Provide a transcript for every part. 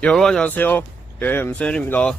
여러분 안녕하세요. 예, MCL입니다.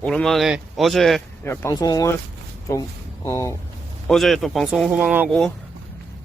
오랜만에 어제 방송을 좀, 어, 어제 또 방송을 후방하고,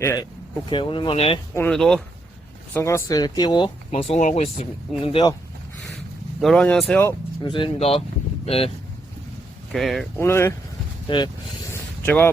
예, 이렇게 오랜만에 오늘도 선글라스를 끼고 방송을 하고 있, 있는데요. 여러분 안녕하세요. MCL입니다. 예, 이렇게 오늘, 예, 제가,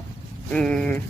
음,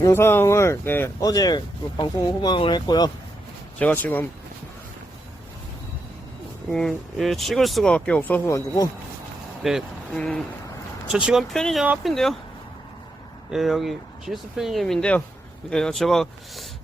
영상을, 네, 어제 그 방송 후방을 했고요. 제가 지금 음, 예, 찍을 수가 밖에 없어서 가지고, 네, 음, 저 지금 편의점 앞인데요. 예, 여기 GS 편의점인데요. 예, 제가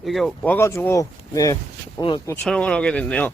이게 와가지고, 네, 오늘 또 촬영을 하게 됐네요.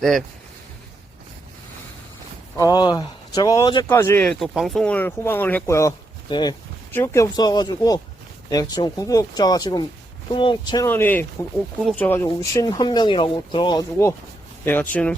네. 아, 제가 어제까지 또 방송을 후방을 했고요. 네, 찍을 게 없어가지고, 네, 지금 구독자가 지금 투목 채널이 구, 구독자가 지금 51명이라고 들어가가지고, 내가 지금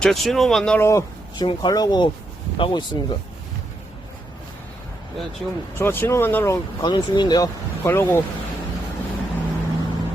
제 진호 만나러 지금 가려고 하고 있습니다. 네, 지금 제가 진호 만나러 가는 중인데요. 가려고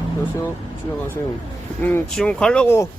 안녕하세요. 집에 가세요. 음, 지금 가려고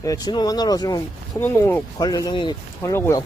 네, 진호 만나러 지금 소년동으로 갈 예정이 가려고요.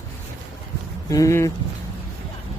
음,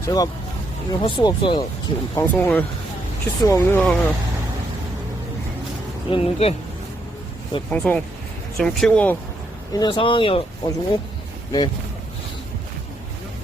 제가 지금 할 수가 없어요. 지금 방송을 킬 수가 없는 상황이었는데, 네, 방송 지금 키고 있는 상황이어가지고, 네.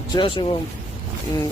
제가 지금, 음,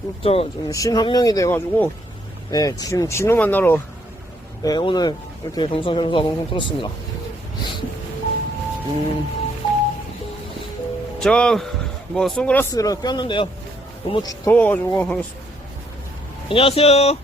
구독자 지금 51명이 돼가지고, 네, 지금 진호 만나러, 네, 오늘 이렇게 경사경사 방송 틀었습니다. 음, 제가 뭐 선글라스를 꼈는데요. 너무 추- 더워가지고 하겠습니다. 안녕하세요.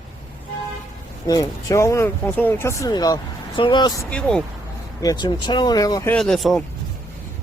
네, 제가 오늘 방송 켰습니다. 선글라스 끼고 예, 지금 촬영을 해야, 해야 돼서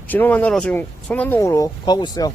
진호 만나러 지금 선안동으로 가고 있어요.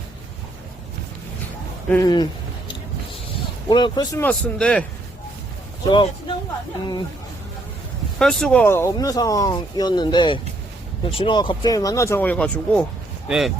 음, 올해 크리스마스인데 제가 음, 할 수가 없는 상황이었는데 진호가 갑자기 만나자고 해가지고 네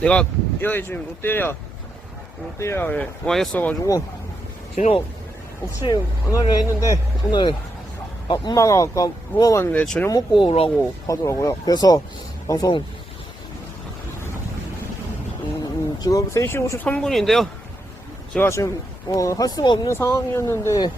내가 여기 지금 롯데리아 롯데리아에 와 있어가지고 진호 혹시 전화를 했는데 오늘 아, 엄마가 아까 물어봤는데 저녁 먹고 오라고 하더라고요 그래서 방송 음, 음, 지금 3시 53분인데요 제가 지금 어, 할 수가 없는 상황이었는데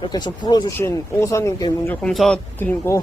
이렇게 저 불러주신 오사님께 먼저 감사드리고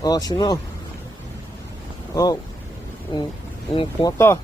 어 진호 어 음, 음, 고맙다.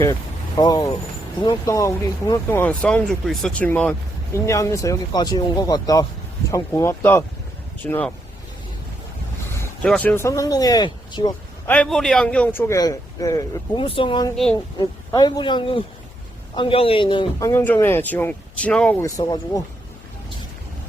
이렇게, 어, 9년 동안, 우리 9년 동안 싸운 적도 있었지만, 인내하면서 여기까지 온 것 같다. 참 고맙다. 진아. 제가 지금 선남동에, 지금, 알보리 안경 쪽에, 네, 보물성 안경, 네, 알보리 안경, 안경에 있는 안경점에 지금 지나가고 있어가지고,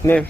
네,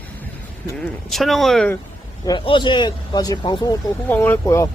음, 촬영을, 네, 어제까지 방송을 또 후방을 했고요.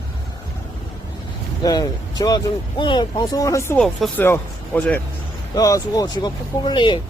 네, 제가 좀 오늘 방송을 할 수가 없었어요. 어제. 그래가지고 지금 포포블리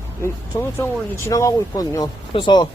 정육점을 지나가고 있거든요. 그래서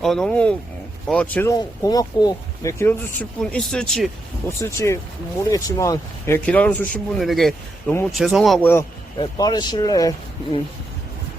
어, 너무 어, 죄송 고맙고 네, 기다려주실 분 있을지 없을지 모르겠지만 네, 기다려주신 분들에게 너무 죄송하고요. 네, 빠른 실내에 음,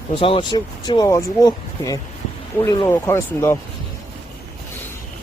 영상을 찍, 찍어가지고 예, 올리도록 하겠습니다.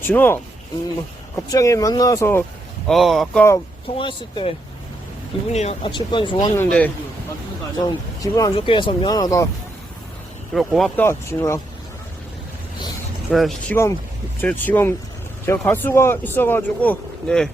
진호, 음, 갑자기 만나서 어, 아까 통화했을 때 기분이 아침까지 좋았는데 좀 기분 안 좋게 해서 미안하다. 그래 고맙다 진호야. 네 지금 제 지금 제가 갈 수가 있어가지고 네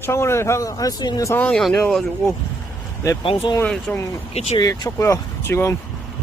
창원을 할 수 있는 상황이 아니어가지고 네 방송을 좀 일찍 켰고요. 지금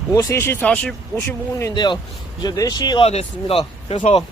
오후 3시 40 55분인데요. 이제 4시가 됐습니다. 그래서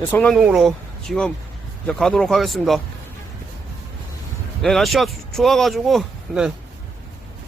네, 성남동으로 지금 이제 가도록 하겠습니다. 네, 날씨가 조- 좋아가지고, 네.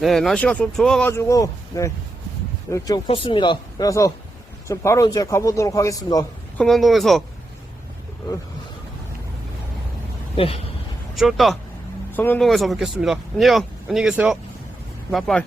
네, 날씨가 좀 좋아가지고, 네. 이렇게 좀 컸습니다. 그래서, 좀 바로 이제 가보도록 하겠습니다. 성남동에서, 어, 네. 좀 이따, 성남동에서 뵙겠습니다. 안녕, 안녕히 계세요. 바이바이.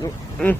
응, 응.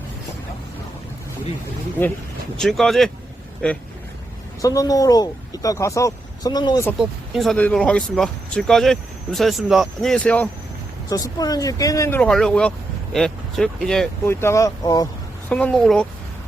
예, 지금까지, 예. 선남동으로 이따 가서 선남동에서 또 인사드리도록 하겠습니다. 지금까지 인사했습니다. 안녕히 계세요. 저 스포년지 게임랜드로 가려고요. 예, 즉 이제 또 이따가 어 선남동으로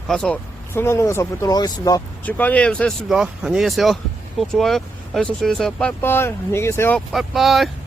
가서 선남동에서 뵙도록 하겠습니다. 지금까지 엠스였습니다. 안녕히 계세요. 꼭 좋아요, 알림 설정해주세요. 빠이빠이. 안녕히 계세요. 빠이빠이.